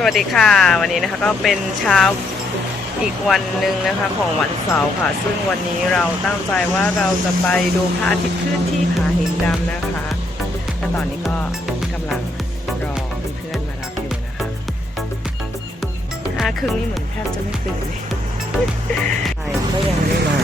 สวัสดีค่ะ วันนี้นะคะก็เป็นเช้าอีกวันหนึ่งนะคะของวันเสาร์ค่ะ ซึ่งวันนี้เราตั้งใจว่าเราจะไปดูพระอาทิตย์ขึ้นที่ผาหินดำนะคะและตอนนี้ก็กำลังรอเพื่อนมารับอยู่นะคะห้าครึ่งนี่เหมือนแทบจะไม่ตื่นเลยไปก็ยังไม่มา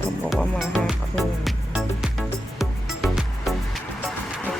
เขาบอกว่ามาห้าครึ่ง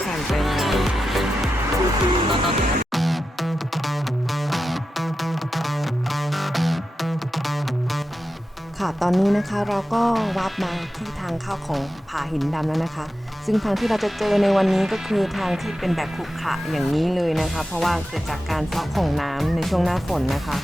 ผ่านไปนาน ตอนนี้นะคะเราก็วับมาที่ทางเข้าของผาหินดำแล้วนะคะ ซึ่งทางที่เราจะเจอในวันนี้ก็คือทางที่เป็นแบบขรุขระอย่างนี้เลยนะคะ เพราะว่าเกิดจากการซาะของน้ำในช่วงหน้าฝนนะคะ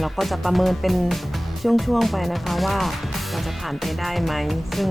เราก็จะประเมินเป็นช่วงๆไปนะคะว่าเราจะผ่านไปได้ไหม ซึ่ง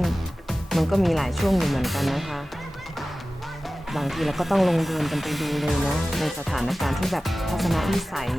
มันก็มีหลายช่วงอยู่เหมือนกันนะคะ บางทีเราก็ต้องลงเดินกันไปดูเลยเนาะในสถานการณ์ที่แบบทัศนวิสัย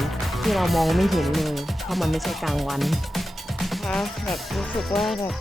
ที่เรามองไม่เห็นเลย เพราะมันไม่ใช่กลางวัน คะแบบรู้สึกว่าแบบ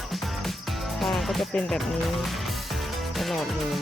ทางก็จะเป็นแบบนี้ตลอดเลย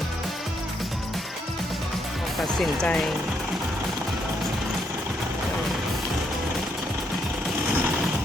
ตัดสินใจ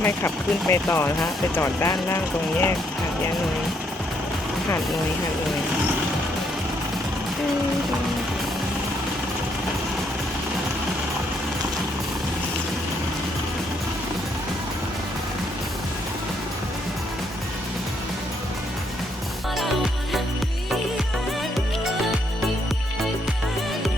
ไม่ขับขึ้นไปต่อนะคะไปจอดด้านล่างตรงแยกหาดยาหน่วยหาดหน่วยหาดหน่วย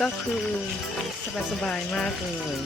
ก็คือสบายๆมากเลย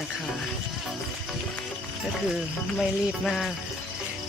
นะคะ ก็คือไม่รีบมาก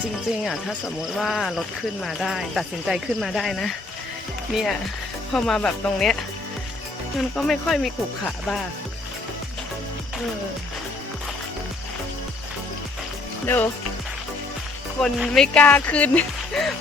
จริงๆอะถ้าสมมติว่ารถขึ้นมาได้ ตัดสินใจขึ้นมาได้นะ เนี่ยพอมาแบบตรงเนี้ยมันก็ไม่ค่อยมีขรุขระบ้างเออดูคนไม่กล้าขึ้น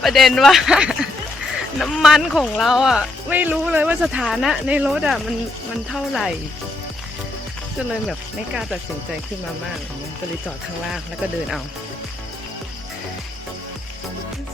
ประเด็นว่า น้ำมันของเราอะ ไม่รู้เลยว่าสถานะในรถอะมันมันเท่าไหร่ก็เลยแบบไม่กล้าตัดสินใจขึ้นมามากอย่างเงี้ยก็เลยจอดข้างล่างแล้วก็เดินเอา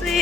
สิ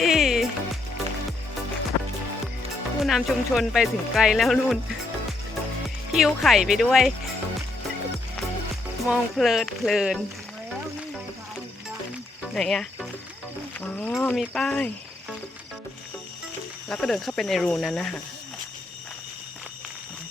ผู้นำชุมชนไปถึงไกลแล้วนู่นหิ้วไข่ไปด้วย มองเพลิดเพลิน ไหนอะอ๋อ มีป้าย แล้วก็เดินเข้าไปในรูนั้นนะคะ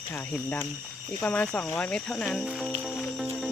ค่ะหินดำอีกประมาณ 200 เมตรเท่านั้น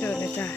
เดินนะจ๊ะ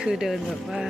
คือเดินแบบว่า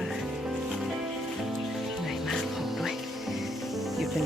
เหนื่อยมากของด้วยอยู่เป็น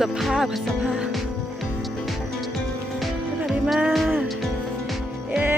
สภาพค่ะสภาพสวัสดีมาก เย้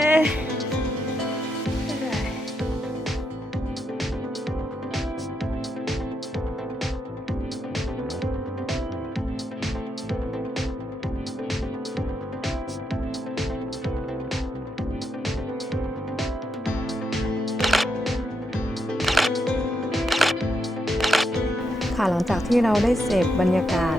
ค่ะหลังจากที่เราได้เสพบรรยากาศ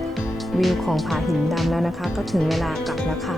วิวของผาหินดำแล้วนะคะ ก็ถึงเวลากลับแล้วค่ะ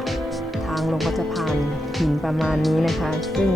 ทางลงก็จะผ่านหินประมาณนี้นะคะ ซึ่ง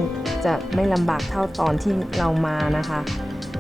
จะไม่ลำบากเท่าตอนที่เรามานะคะ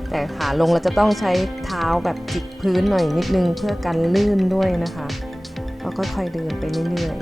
แต่ขาลงเราจะต้องใช้เท้าแบบจิกพื้นหน่อยนิดนึงเพื่อกันลื่นด้วยนะคะแล้วก็ค่อยๆเดินไปเรื่อย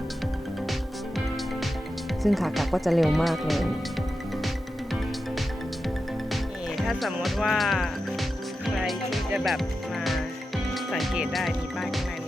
ๆ ซึ่งขากลับก็จะเร็วมากเลยถ้าสมมติว่าใครที่จะแบบมาสังเกตได้มีป้ายข้างใน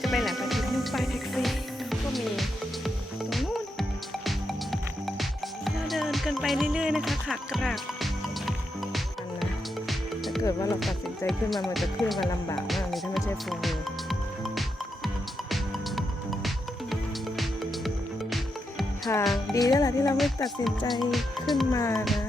จะไปแหลมพระอาทิตย์นู่นป้ายแท็กซี่ ก็มีตรงนู้นเราเดินกันไปเรื่อยๆนะคะขากลับนะถ้าเกิดว่าเราตัดสินใจขึ้นมามันจะขึ้นมาลำบากมากเลยถ้าไม่ใช่โฟล์วิวค่ะดีแล้วแหละที่เราไม่ตัดสินใจขึ้นมานะ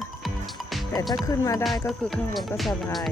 แต่ถ้าขึ้นมาได้ก็คือข้างบนก็สบาย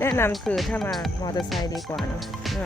แนะนำคือถ้ามามอเตอร์ไซค์ดีกว่าเนอะ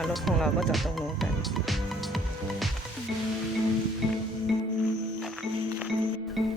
รถของเราก็จอดตรงนู้นกัน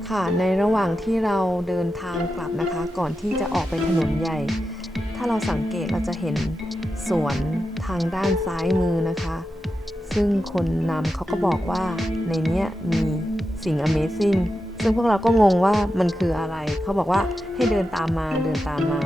ค่ะ ในระหว่างที่เราเดินทางกลับนะคะ ก่อนที่จะออกไปถนนใหญ่ ถ้าเราสังเกตเราจะเห็นสวนทางด้านซ้ายมือนะคะ ซึ่งคนนำเขาก็บอกว่าในนี้มีสิ่ง Amazing ซึ่งพวกเราก็งงว่ามันคืออะไร เขาบอกว่าให้เดินตามมาเดินตามมา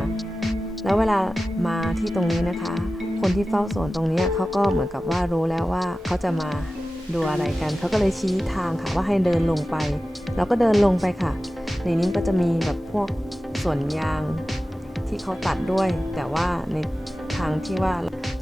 แล้วเวลามาที่ตรงนี้นะคะ คนที่เฝ้าสวนตรงนี้เขาก็เหมือนกับว่ารู้แล้วว่าเขาจะมาดูอะไรกัน เขาก็เลยชี้ทางค่ะว่าให้เดินลงไป เราก็เดินลงไปค่ะ ในนี้ก็จะมีแบบพวกสวนยางที่เขาตัดด้วย แต่ว่าในทางที่ว่า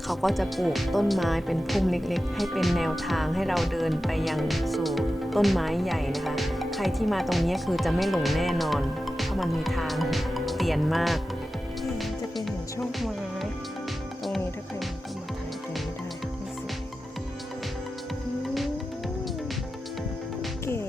เขาก็จะปลูกต้นไม้เป็นพุ่มเล็กๆ ให้เป็นแนวทางให้เราเดินไปยังสู่ต้นไม้ใหญ่นะคะ ใครที่มาตรงนี้คือจะไม่หลงแน่นอน เพราะมันมีทางเตียนมาก จะเป็นเห็นช่องไม้ นี้ถ้าใครมาก็มาถ่ายตรงนี้ได้ไม่สวยเก๋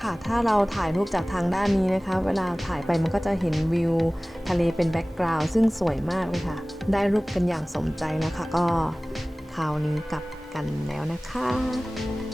ค่ะถ้าเราถ่ายรูปจากทางด้านนี้นะคะ เวลาถ่ายไปมันก็จะเห็นวิวทะเลเป็นแบ็กกราวด์ซึ่งสวยมากเลยค่ะ ได้รูปกันอย่างสมใจแล้วค่ะก็คราวนี้กลับกันแล้วนะคะ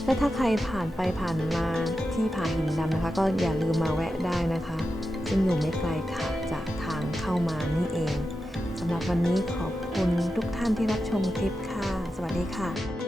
และถ้าใครผ่านไปผ่านมาที่ผาหินดำนะคะ ก็อย่าลืมมาแวะได้นะคะ ซึ่งอยู่ไม่ไกลค่ะจากทางเข้ามานี่เอง สำหรับวันนี้ขอบคุณทุกท่านที่รับชมคลิปค่ะ สวัสดีค่ะ